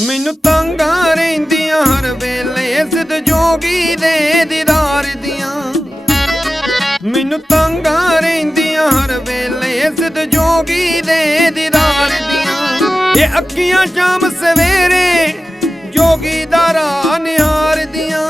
ਮੈਨੂੰ ਤੰਗਾਂ ਰਹਿੰਦੀਆਂ ਹਰ ਵੇਲੇ ਸਿੱਧ ਜੋਗੀ ਦੇ ਦੀਦਾਰ ਦੀਆਂ। ਮੈਨੂੰ ਤੰਗਾਂ ਰਹਿੰਦੀਆਂ ਹਰ ਵੇਲੇ ਸਿੱਧ ਜੋਗੀ ਦੇ ਦੀਦਾਰ ਦੀਆਂ। ਇਹ ਅੱਖੀਆਂ ਸ਼ਾਮ ਸਵੇਰੇ, ਜੋਗੀ ਦਾ ਰਾਹ ਨਿਹਾਰਦੀਆਂ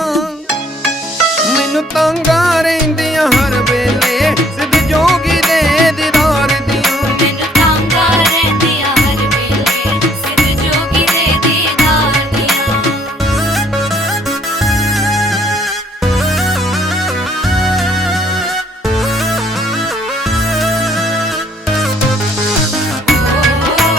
ਮੈਨੂੰ ਤੰਗਾਂ ਰਹਿੰਦੀਆਂ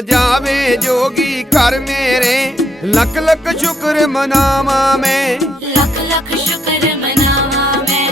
ਜਾਵੇ ਜੋਗੀ ਘਰ ਮੇਰੇ। ਲੱਖ ਲੱਖ ਸ਼ੁਕਰ ਮਨਾਵਾਂ ਮੈਂ। ਲੱਖ ਲੱਖ ਸ਼ੁਕਰ ਮਨਾਵਾਂ ਮੈਂ।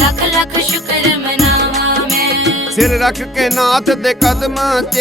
ਲੱਖ ਲੱਖ ਸ਼ੁਕਰ ਮਨਾਵਾਂ ਮੈਂ। ਸਿਰ ਰੱਖ ਕੇ ਨਾਥ ਦੇ ਕਦਮਾਂ 'ਚ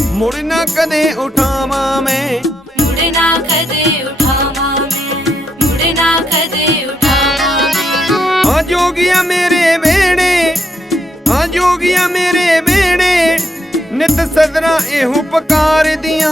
ਮੁੜ ਨਾ ਕਦੇ ਉਠਾਵਾਂ ਮੈਂ। ਮੁੜ ਨਾ ਕਦੇ ਉਠਾਵਾਂ ਮੈਂ। ਮੁੜ ਨਾ ਕਦੇ ਉਠਾਵਾਂ ਮੈਂ। ਆ ਜੋਗੀਆ ਮੇਰੇ ਵੇੜੇ ਆ ਜੋਗੀਆ ਮੇਰੇ ਨਿਤ ਸਦਰਾਂ ਇਹੋ ਪੁਕਾਰਦੀਆਂ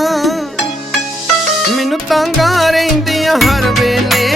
ਮੈਨੂੰ ਤਾਂਗਾ ਰਹਿੰਦੀਆਂ ਹਰ ਵੇਲੇ।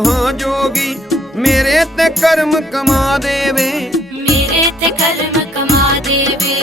ਹਾਂ ਜੋਗੀ ਮੇਰੇ ਤੇ ਕਰਮ ਕਮਾ ਦੇਵੇ। ਮੇਰੇ ਤੇ ਕਰਮ ਕਮਾ ਦੇਵੇ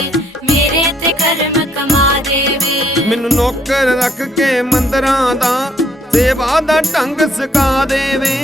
ਮੇਰੇ ਤੇ ਕਰਮ ਕਮਾ ਦੇਵੇ। ਮੈਨੂੰ ਨੌਕਰ ਰੱਖ ਕੇ ਮੰਦਰਾਂ ਦਾ ਸੇਵਾ ਦਾ ਢੰਗ ਸਿਖਾ ਦੇਵੇ।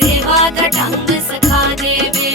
ਸੇਵਾ ਦਾ ਢੰਗ ਸਿਖਾ ਦੇਵੇ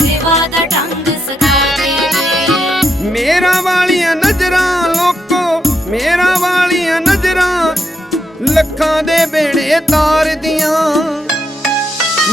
ਸੇਵਾ ਦਾ ਢੰਗ ਸਿਖਾ ਦੇਵੇ। ਮੇਰਾ ਵਾਲੀਆਂ ਨਜ਼ਰਾਂ ਲੋਕੋ ਮੇਰਾ ਵਾਲੀਆਂ ਨਜ਼ਰਾਂ ਲੱਖਾਂ ਦੇ ਬੇੜੇ ਤਾਰਦੀਆਂ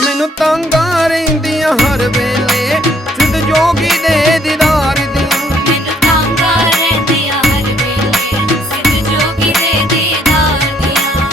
ਮੈਨੂੰ ਤਾਂਗਾ ਰਹਿੰਦੀਆਂ ਹਰ ਵੇਲੇ। ਸਿੱਧ ਜੋਗੀ ਦੇ ਦੀਦਾਰ ਦੀਆਂ। ਮੈਨੂੰ ਤਾਂਗਾ ਰਹਿੰਦੀਆਂ ਹਰ ਵੇਲੇ। ਸਿਰ ਜੋਗੀ ਦੇ ਦੀਦਾਰ ਦੀਆਂ।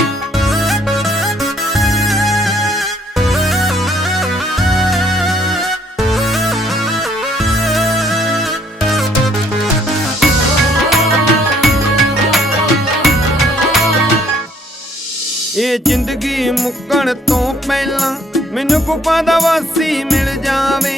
ਇਹ ਜ਼ਿੰਦਗੀ ਮੁੱਕਣ ਤੋਂ ਪਹਿਲਾਂ ਮੈਨੂੰ ਗੁਫਾ ਦਾ ਵਾਸੀ ਮਿਲ ਜਾਵੇ।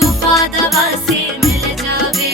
ਗੁਫਾ ਦਾ ਵਾਸੀ ਮਿਲ ਜਾਵੇ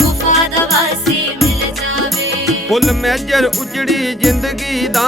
ਗੁਫਾ ਦਾ ਵਾਸੀ ਮਿਲ ਜਾਵੇ। ਫੁੱਲ ਮੈਜਰ ਉਜੜੀ ਜ਼ਿੰਦਗੀ ਦਾ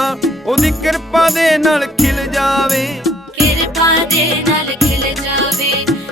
ਉਹਦੀ ਕਿਰਪਾ ਦੇ ਨਾਲ ਖਿਲ ਜਾਵੇ। ਕਿਰਪਾ ਦੇ ਨਾਲ ਖਿਲ ਜਾਵੇ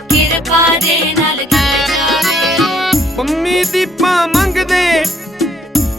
ਕਿਰਪਾ ਦੇ ਨਾਲ ਖਿਲ ਜਾਵੇ। ਪੰਮੀ ਦੀਪਾ ਮੰਗਦੇ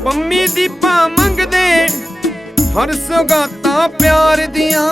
ਪੰਮੀ ਦੀਪਾ ਮੰਗਦੇ ਹਰ ਸੁਗਾਤਾਂ ਪਿਆਰ ਦੀਆਂ।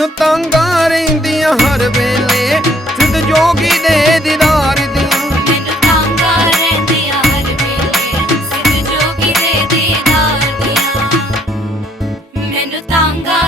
ਮੈਨੂੰ ਤੰਗਾ ਰਹਿੰਦੀਆਂ ਹਰ ਵੇਲੇ। ਸਿੱਧ ਜੋਗੀ ਦੇ ਦੀਦਾਰ ਦੀਆਂ। ਮੈਨੂੰ ਤੰਗਾ ਰਹਿੰਦੀਆਂ ਹਰ ਵੇਲੇ। ਸਿੱਧ ਜੋਗੀ ਦੇ ਦੀਦਾਰ ਦੀਆਂ। ਮੈਨੂੰ ਤੰਗਾ